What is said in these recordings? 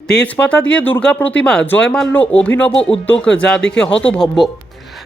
তেজপাতা দিয়ে দুর্গা প্রতিমা জয়মাল্য অভিনব উদ্যোগ যা দেখে হতভম্ব।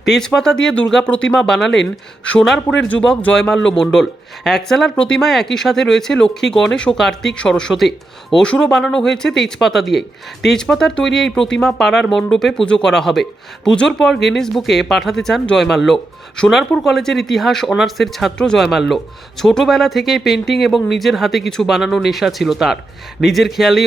তেজপাতা দিয়ে দুর্গা প্রতিমা বানালেন সোনারপুরের যুবক জয়মাল্য মণ্ডল। একচালার প্রতিমায় একই সাথে রয়েছে লক্ষ্মী, গণেশ ও কার্তিক সরস্বতী। অসুরও বানানো হয়েছে তেজপাতা দিয়েই। তেজপাতার তৈরি এই প্রতিমা পাড়ার মণ্ডপে পুজো করা হবে। পুজোর পর গিনেস বুকে পাঠাতে চান জয়মাল্য। সোনারপুর কলেজের ইতিহাস অনার্সের ছাত্র জয়মাল্য। ছোটবেলা থেকেই পেন্টিং এবং নিজের হাতে কিছু বানানো নেশা ছিল তার। নিজের খেয়ালেই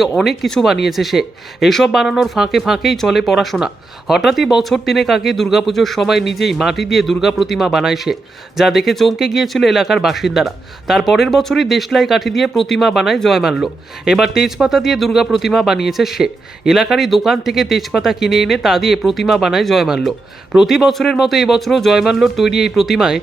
অনেক কিছু বানিয়েছে সে। এসব বানানোর ফাঁকে ফাঁকেই চলে পড়াশোনা। হঠাৎই বছর তিনেক আগে দুর্গাপুজোর সময় নিজেই মাটি দিয়ে দুর্গা প্রতিমা বানায় সে, যা দেখে চমকে গিয়েছিল এলাকার বাসিন্দারা। তার পরের বছরই দেশলাই কাঠি দিয়ে প্রতিমা বানায় জয় জয়মাল্য এবার তেজপাতা দিয়ে দুর্গা প্রতিমা বানিয়েছে সে। এলাকারই দোকান থেকে তেজপাতা কিনে এনে তা দিয়ে প্রতিমা বানায় জয় জয়মাল্য প্রতি বছরের মতো এবছরও জয়মাল্যর তৈরি এই প্রতিমায়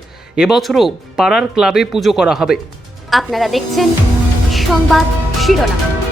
এবছরও পাড়ার ক্লাবে পুজো করা হবে। আপনারা দেখছেন সংবাদ শিরোনাম।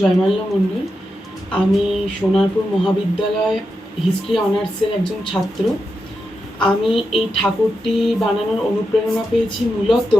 জয়মাল্য মণ্ডল। আমি সোনারপুর মহাবিদ্যালয় হিস্ট্রি অনার্সের একজন ছাত্র। আমি এই ঠাকুরটি বানানোর অনুপ্রেরণা পেয়েছি মূলত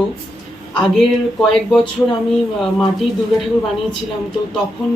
আগের কয়েক বছর আমি মাটির দুর্গা ঠাকুর বানিয়েছিলাম। তো তখন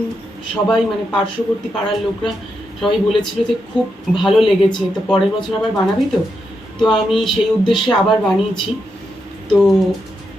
সবাই মানে পার্শ্ববর্তী পাড়ার লোকরা সবাই বলেছিল যে খুব ভালো লেগেছে। তো পরের বছর আবার বানাবি তো? তো আমি সেই উদ্দেশ্যে আবার বানিয়েছি। তো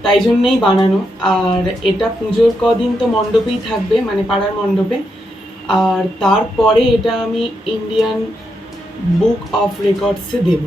তাই জন্যেই বানানো। আর এটা পুজোর কদিন তো মণ্ডপেই থাকবে মানে পাড়ার মণ্ডপে। আর তারপরে এটা আমি ইন্ডিয়ান বুক অফ রেকর্ডসে দেব।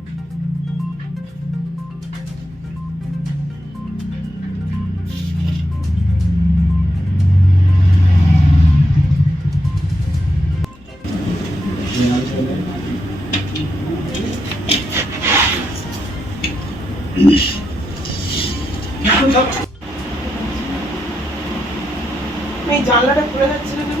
জানলাটা খুলে যাচ্ছে না কেন?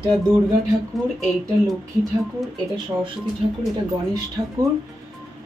এটা দুর্গা ঠাকুর, এইটা লক্ষ্মী ঠাকুর, এটা সরস্বতী ঠাকুর, এটা গণেশ ঠাকুর,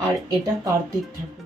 আর এটা কার্তিক ঠাকুর।